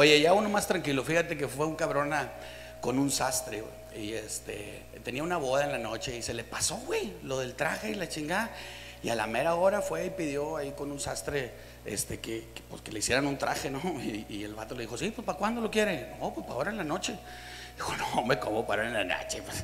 Oye, ya uno más tranquilo, fíjate que fue un cabrón a- con un sastre, güey, y este, tenía una boda en la noche y se le pasó, güey, lo del traje y la chingada, y a la mera hora fue y pidió ahí con un sastre, este, que, que, pues, le hicieran un traje, ¿no? Y, y el vato le dijo, sí, pues, ¿para cuándo lo quiere? No, pues, para ahora en la noche. Dijo, no, me como para ahora en la noche, pues,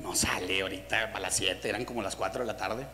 no sale ahorita para las 7, eran como las 4 de la tarde.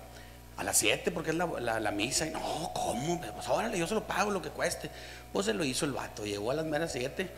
A las 7 porque es la, la- misa. Y no, ¿cómo? Pues órale, yo se lo pago lo que cueste. Pues se lo hizo el vato. Llegó a las meras 7,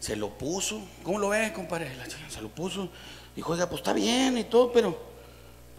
se lo puso. ¿Cómo lo ve, compadre? Se lo puso. Dijo, oiga, pues está bien y todo, pero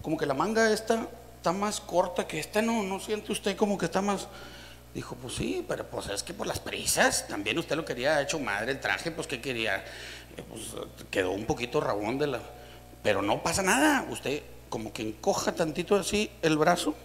como que la manga esta está más corta que esta, ¿no? ¿No siente usted como que está más...? Dijo, pues sí, pero pues es que por las prisas, también usted lo quería hecho madre el traje, pues ¿qué quería? Eh, Pues quedó un poquito rabón de la... Pero no pasa nada, usted como que encoja tantito así el brazo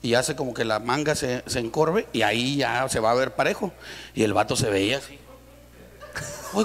y hace como que la manga se, se encorve y ahí ya se va a ver parejo. Y el vato se veía así.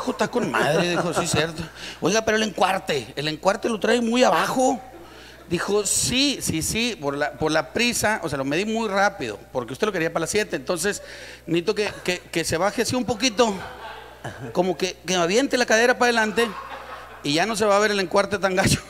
Está con madre, dijo, sí, cierto. Oiga, pero el encuarte, el encuarte lo trae muy abajo. Dijo, sí, sí, sí, por la, por la prisa, o sea, lo medí muy rápido, porque usted lo quería para las 7, entonces necesito que, que, que se baje así un poquito, como que, que aviente la cadera para adelante y ya no se va a ver el encuarte tan gacho.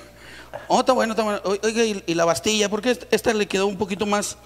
Oh, está bueno, está bueno. Oiga, y, y la bastilla, porque esta, esta le quedó un poquito más,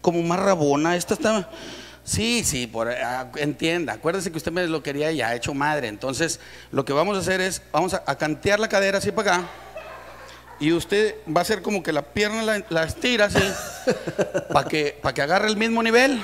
como más rabona, esta está... Sí, sí, por, ah, entienda, acuérdese que usted me lo quería ya hecho madre, entonces lo que vamos a hacer es, vamos a, cantear la cadera así para acá, y usted va a hacer como que la pierna la, estira así, para que, para que agarre el mismo nivel.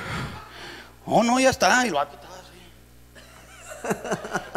Oh, no, ya está, y lo va a quitar así.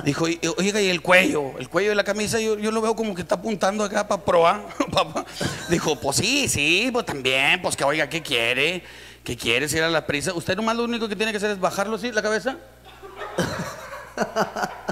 Dijo, oiga, y el cuello, el cuello de la camisa, yo, yo lo veo como que está apuntando acá para probar. papá. Dijo, pues sí, sí, pues también, pues que oiga, ¿qué quiere? ¿Qué quiere si era la prisa? Usted nomás lo único que tiene que hacer es bajarlo así, la cabeza.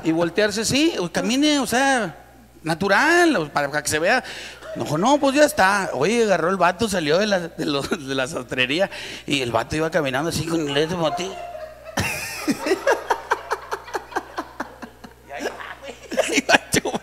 Y voltearse así, o camine, o sea, natural, para que se vea. No, no, pues ya está. Oye, agarró el vato, salió de la, de los- de la sastrería y el vato iba caminando así con el dedo botí. Y va, chupa.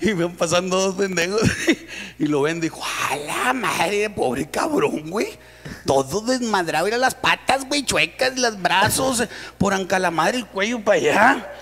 Y van pasando dos pendejos y lo ven, dijo, a la madre, pobre cabrón, güey. Todo desmadrado, era las patas, güey, chuecas, los brazos, por ancalamadre el cuello para allá.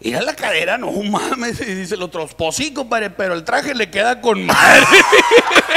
Mira la cadera, no mames. Y dice el otro, pues sí, compadre, pero el traje le queda con madre.